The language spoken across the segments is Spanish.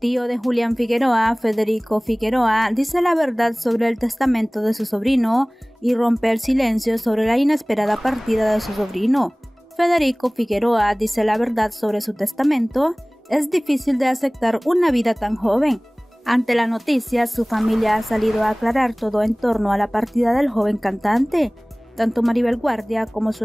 tío de Julián Figueroa, Federico Figueroa, dice la verdad sobre el testamento de su sobrino y rompe el silencio sobre la inesperada partida de su sobrino. Federico Figueroa dice la verdad sobre su testamento. Es difícil de aceptar una vida tan joven. Ante la noticia, su familia ha salido a aclarar todo en torno a la partida del joven cantante. Tanto Maribel Guardia como su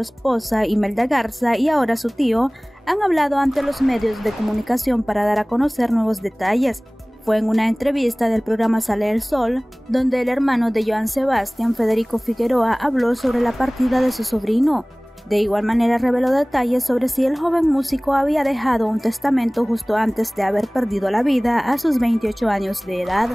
esposa Imelda Garza y ahora su tío han hablado ante los medios de comunicación para dar a conocer nuevos detalles. Fue en una entrevista del programa Sale el Sol, donde el hermano de Joan Sebastián, Federico Figueroa, habló sobre la partida de su sobrino. De igual manera reveló detalles sobre si el joven músico había dejado un testamento justo antes de haber perdido la vida a sus 28 años de edad.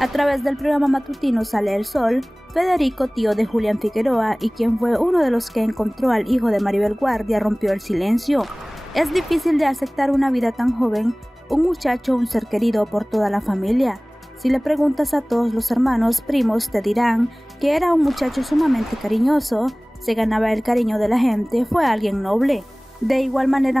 A través del programa matutino Sale el Sol, Federico, tío de Julián Figueroa y quien fue uno de los que encontró al hijo de Maribel Guardia, rompió el silencio. Es difícil de aceptar una vida tan joven, un muchacho, un ser querido por toda la familia. Si le preguntas a todos los hermanos primos te dirán que era un muchacho sumamente cariñoso, se ganaba el cariño de la gente, fue alguien noble. De igual manera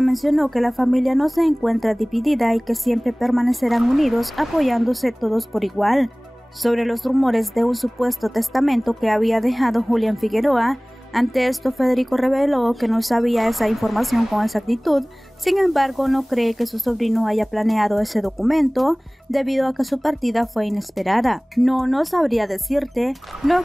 mencionó que la familia no se encuentra dividida y que siempre permanecerán unidos apoyándose todos por igual. Sobre los rumores de un supuesto testamento que había dejado Julián Figueroa, ante esto, Federico reveló que no sabía esa información con exactitud, sin embargo no cree que su sobrino haya planeado ese documento debido a que su partida fue inesperada. No, no sabría decirte, no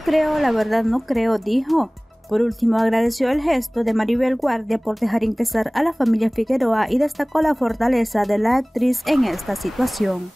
creo, la verdad no creo, dijo. Por último, agradeció el gesto de Maribel Guardia por dejar ingresar a la familia Figueroa y destacó la fortaleza de la actriz en esta situación.